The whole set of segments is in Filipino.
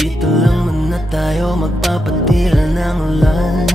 Dito lang muna tayo magpapatila ng ulan.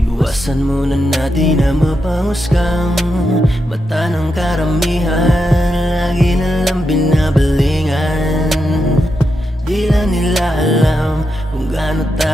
Iwasan muna natin na mapangusgang Mata ng karamihan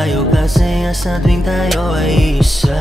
tayo kasaya sa tuwing tayo ay isa.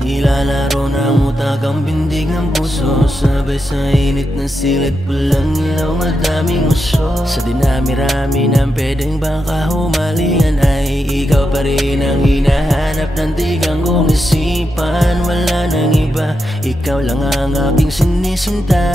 Nilalaro ng utak ang bindig ng puso. Sabay sa init ng silid Pulang ilaw madaming usyo. Sa dinami-rami ng pwedeng baka humalingan Ay ikaw pa rin ang hinahanap ng tigang kong isipan Wala nang iba, ikaw lang ang aking sinisinta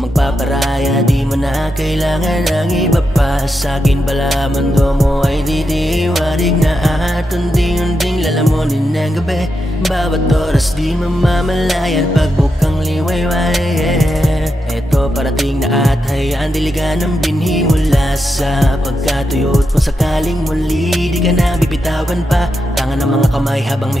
magpaparaya di mo na kailangan ng iba pa Sa akin pala mundo mo ay ditiwarig na At unting-unting lalamunin ng gabi Bawat oras di mamamalayan Pag bukang liwayway yeah. Eto parating na at hayaan diligan ng binhi mula sa pagkatuyo. At kung sakaling muli di ka na bibitawan pa. Tangan ng mga kamay habang may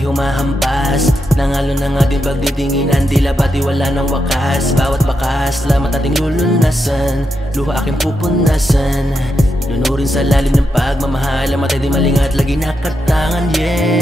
humahampas. Nangalo ng ating pagditinginan Tila pati wala ng wakas. Bawat bakas lamat ating lulunasan. Luha aking pupunasan. Lunurin sa lalim ng pagmamahal matay di malingat lagi nakatangan Yeah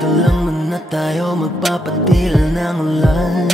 Dito lang muna tayo magpapatila ng ulan.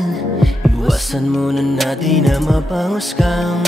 Iwasan muna natin na mapangusgang.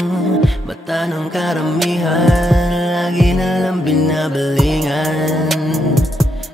Mata ng karamihan Lagi na lang binabalingan.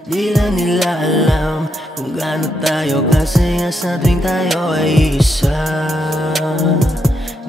Di lang nila alam Kung gaano tayo kasaya sa tuwing tayo ay isa.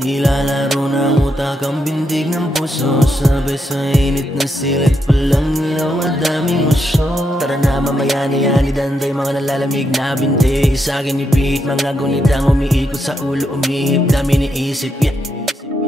Nilalaro ng utak ang bindig ng puso Sabay sa init ng silid. Palang ilaw madaming usyo. Tara na mamaya na yan Idanday mga nalalamig na binti Sa akin ipihit mga gunitang umiikot sa ulo Umihip. Dami ni isip yeah.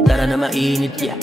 Tara na mainit yeah.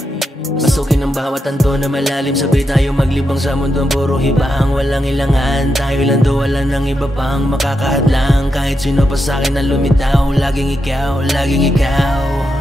Pasukin ang bawat anto na malalim. Sabay tayo maglibang sa mundo ang puro hibang Walang ilangan. Tayo lang do wala nang iba pang makakahadlang Kahit sino pa sa akin na lumitaw Laging ikaw, laging ikaw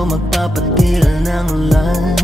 tayo magpapatila ng ulan.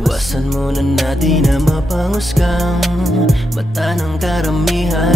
Iwasan muna natin na mapangusgang Mata ng karamihan.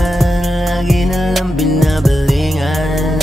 Lagi na binabalingan.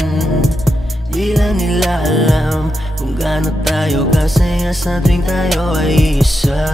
Di lang nila alam Kung gaano tayo kasaya sa tuwing tayo ay isa.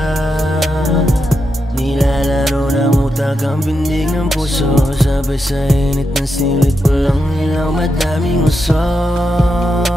Nilalaro ng utak ang bindig ng puso. Sabay sa init ng silid Walang ilaw madaming usok